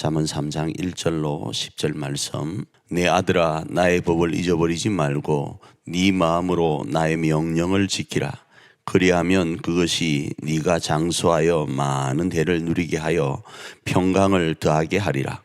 잠언 3장 1절로 10절 말씀. 내 아들아 나의 법을 잊어버리지 말고 네 마음으로 나의 명령을 지키라. 그리하면 그것이 네가 장수하여 많은 대를 누리게 하여 평강을 더하게 하리라.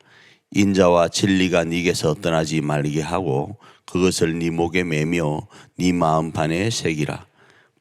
인자와 진리가 네게서 떠나지 말게 하고 그것을 네 목에 매며 네 마음판에 새기라.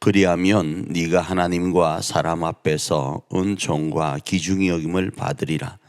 그리하면 네가 하나님과 사람 앞에서 은총과 기중이 여김을 받으리라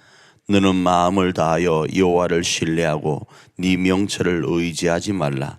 너는 마음을 다하여 여호와를 신뢰하고 네 명철을 의지하지 말라.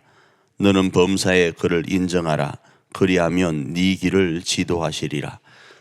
너는 범사에 그를 인정하라. 그리하면 네 길을 지도하시리라.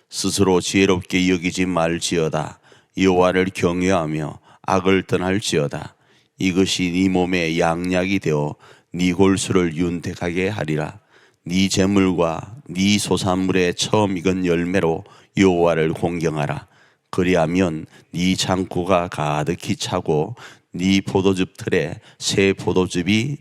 스스로 지혜롭게 여기지 말지어다. 여호와를 경외하며 악을 떠날지어다. 이것이 네 몸에 양약이 되어 네 골수를 윤택하게 하리라. 네 재물과 네 소산물의 처음 익은 열매로 여호와를 공경하라. 그리하면 네 창고가 가득히 차고 네 포도즙 틀에 새 포도즙이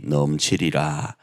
넘치리라.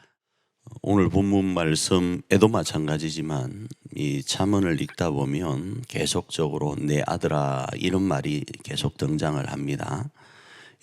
오늘 본문 말씀에도 마찬가지지만 이 잠언을 읽다 보면 계속적으로 내 아들아 이런 말이 계속 등장을 합니다.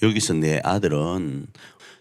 여기서 내 아들은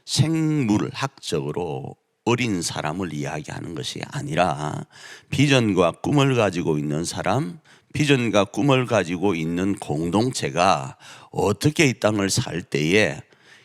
생물학적으로 어린 사람을 이야기하는 것이 아니라 비전과 꿈을 가지고 있는 사람, 비전과 꿈을 가지고 있는 공동체가 어떻게 이 땅을 살 때에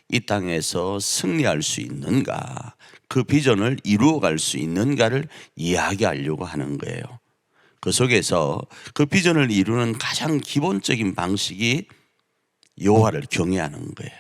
이 땅에서 승리할 수 있는가, 그 비전을 이루어갈 수 있는가를 이야기하려고 하는 거예요. 그 속에서 그 비전을 이루는 가장 기본적인 방식이 여호와를 경외하는 거예요.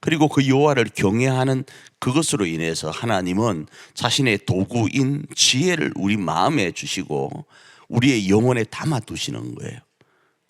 그리고 그 여호와를 경외하는 그것으로 인해서 하나님은 자신의 도구인 지혜를 우리 마음에 주시고 우리의 영혼에 담아 두시는 거예요.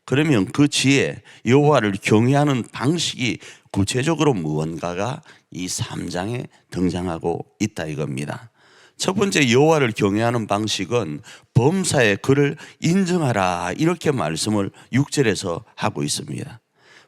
그러면 그 지혜, 여호와를 경외하는 방식이 구체적으로 무언가가 이 3장에 등장하고 있다 이겁니다. 첫 번째 여호와를 경외하는 방식은 범사에 그를 인정하라 이렇게 말씀을 6절에서 하고 있습니다.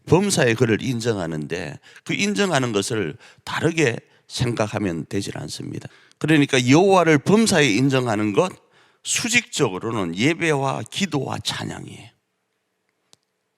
범사에 그를 인정하는데 그 인정하는 것을 다르게 생각하면 되질 않습니다. 그러니까 여호와를 범사에 인정하는 것 수직적으로는 예배와 기도와 찬양이에요.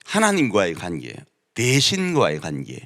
하나님과의 관계예요. 대신과의 관계예요.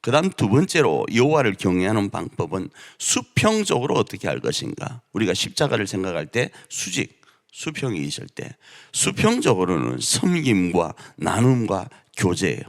그다음 두 번째로 여호와를 경외하는 방법은 수평적으로 어떻게 할 것인가? 우리가 십자가를 생각할 때 수직, 수평이 있을 때 수평적으로는 섬김과 나눔과 교제예요.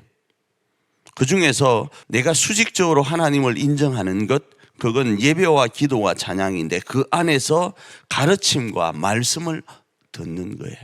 그 중에서 내가 수직적으로 하나님을 인정하는 것 그건 예배와 기도와 찬양인데 그 안에서 가르침과 말씀을 듣는 거예요.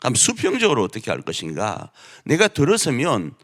그럼 수평적으로 어떻게 할 것인가? 내가 들었으면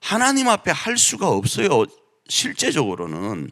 하나님 앞에 할 수가 없어요. 실제적으로는.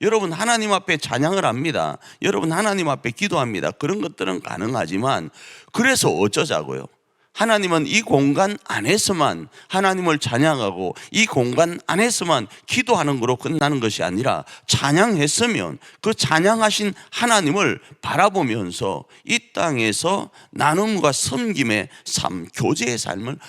여러분 하나님 앞에 찬양을 합니다. 여러분 하나님 앞에 기도합니다. 그런 것들은 가능하지만 그래서 어쩌자고요? 하나님은 이 공간 안에서만 하나님을 찬양하고 이 공간 안에서만 기도하는 거로 끝나는 것이 아니라 찬양했으면 그 찬양하신 하나님을 바라보면서 이 땅에서 나눔과 섬김의 삶, 교제의 삶을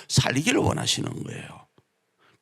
살기를 원하시는 거예요.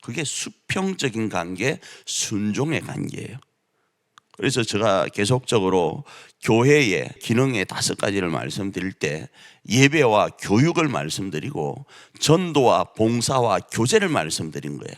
그게 수평적인 관계, 순종의 관계예요. 그래서 제가 계속적으로 교회의 기능의 다섯 가지를 말씀드릴 때 예배와 교육을 말씀드리고 전도와 봉사와 교제를 말씀드린 거예요.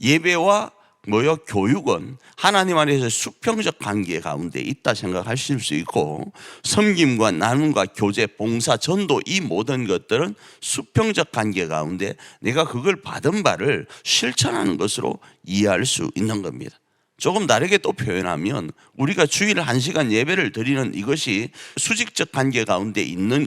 예배와 뭐요? 교육은 하나님 안에서 수평적 관계 가운데 있다 생각하실 수 있고 섬김과 나눔과 교제, 봉사, 전도 이 모든 것들은 수평적 관계 가운데 내가 그걸 받은 바를 실천하는 것으로 이해할 수 있는 겁니다. 조금 다르게 또 표현하면 우리가 주일 한 시간 예배를 드리는 이것이 수직적 관계 가운데 있는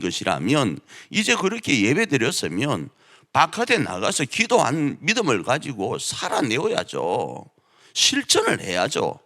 것이라면 이제 그렇게 예배 드렸으면 바깥에 나가서 기도한 믿음을 가지고 살아내어야죠. 실천을 해야죠.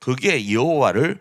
그게 여호와를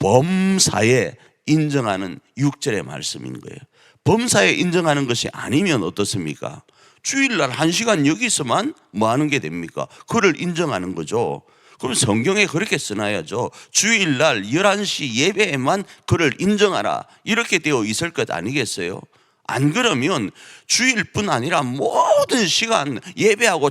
범사에 인정하는 6절의 말씀인 거예요. 범사에 인정하는 것이 아니면 어떻습니까? 주일날 한 시간 여기서만 뭐 하는 게 됩니까? 그를 인정하는 거죠. 그럼 성경에 그렇게 써놔야죠. 주일날 11시 예배에만 그를 인정하라. 이렇게 되어 있을 것 아니겠어요? 안 그러면 주일뿐 아니라 모든 시간 예배하고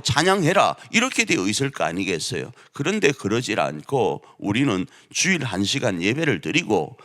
찬양해라. 이렇게 되어 있을 거 아니겠어요? 그런데 그러질 않고 우리는 주일 한 시간 예배를 드리고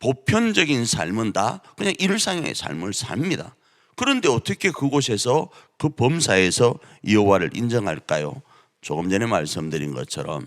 보편적인 삶은 다 그냥 일상의 삶을 삽니다. 그런데 어떻게 그곳에서 그 범사에서 여호와를 인정할까요? 조금 전에 말씀드린 것처럼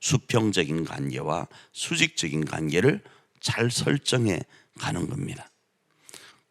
수평적인 관계와 수직적인 관계를 잘 설정해 가는 겁니다.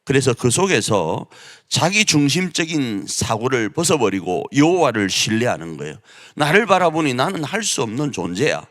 그래서 그 속에서 자기 중심적인 사고를 벗어버리고 여호와를 신뢰하는 거예요. 나를 바라보니 나는 할 수 없는 존재야.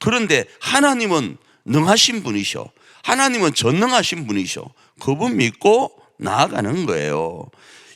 그런데 하나님은 능하신 분이셔. 하나님은 전능하신 분이셔. 그분 믿고 나아가는 거예요.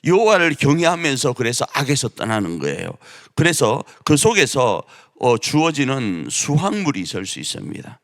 여호와를 경외하면서 그래서 악에서 떠나는 거예요. 그래서 그 속에서 어, 주어지는 수확물이 있을 수 있습니다.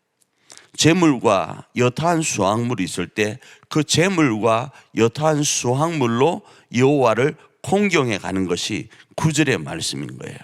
재물과 여타한 수확물이 있을 때 그 재물과 여타한 수확물로 여호와를 공경해 가는 것이 구절의 말씀인 거예요.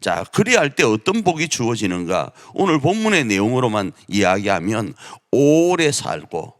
자, 그리할 때 어떤 복이 주어지는가? 오늘 본문의 내용으로만 이야기하면 오래 살고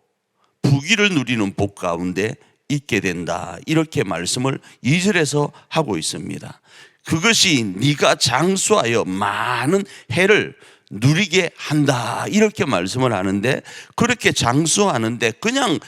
부귀를 누리는 복 가운데 있게 된다. 이렇게 말씀을 2절에서 하고 있습니다. 그것이 네가 장수하여 많은 해를 누리게 한다. 이렇게 말씀을 하는데 그렇게 장수하는데 그냥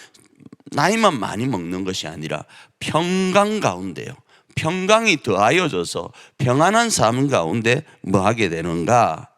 나이만 많이 먹는 것이 아니라 평강 가운데요. 평강이 더하여져서 평안한 삶 가운데 뭐 하게 되는가?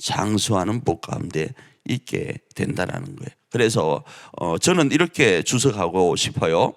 장수하는 복 가운데 있게 된다라는 거예요. 그래서 어, 저는 이렇게 주석하고 싶어요.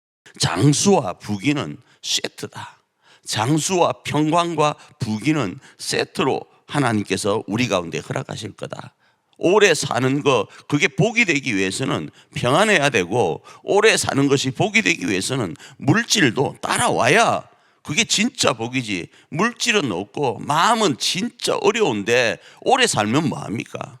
장수와 부귀는 세트다. 장수와 평강과 부귀는 세트로 하나님께서 우리 가운데 허락하실 거다. 오래 사는 거 그게 복이 되기 위해서는 평안해야 되고 오래 사는 것이 복이 되기 위해서는 물질도 따라와야 그게 진짜 복이지 물질은 없고 마음은 진짜 어려운데 오래 살면 뭐 합니까?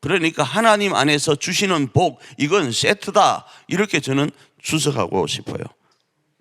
그러니까 하나님 안에서 주시는 복 이건 세트다 이렇게 저는 주석하고 싶어요.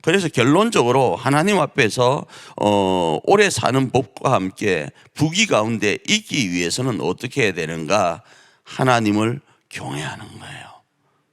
그래서 결론적으로 하나님 앞에서 어, 오래 사는 복과 함께 부귀 가운데 있기 위해서는 어떻게 해야 되는가? 하나님을 경외하는 거예요.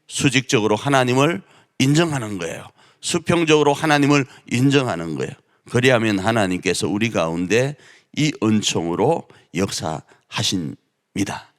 수직적으로 하나님을 인정하는 거예요. 수평적으로 하나님을 인정하는 거예요. 그리하면 하나님께서 우리 가운데 이 은총으로 역사하십니다.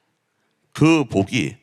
그 복이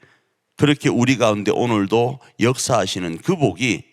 그렇게 우리 가운데 오늘도 역사하시는 그 복이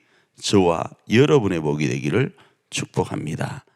저와 여러분의 복이 되기를 축복합니다.